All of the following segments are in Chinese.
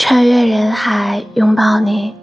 穿越人海拥抱你。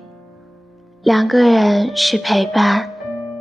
两个人是陪伴，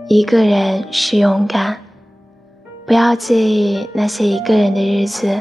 一个人是勇敢。不要介意那些一个人的日子，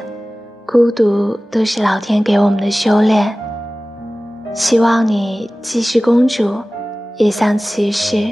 孤独都是老天给我们的修炼。希望你既是公主，也像骑士。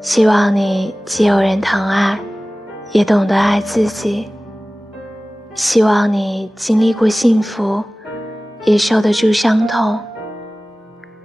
希望你既有人疼爱，也懂得爱自己。希望你经历过幸福，也受得住伤痛。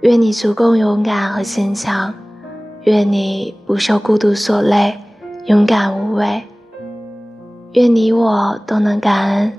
愿你足够勇敢和坚强，愿你不受孤独所累，勇敢无畏。愿你我都能感恩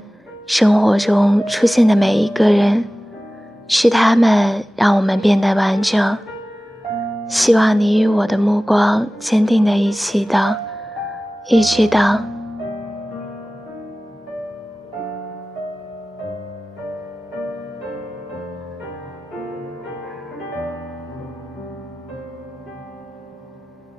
生活中出现的每一个人，是他们让我们变得完整。希望你与我的目光坚定的一起等，一直等。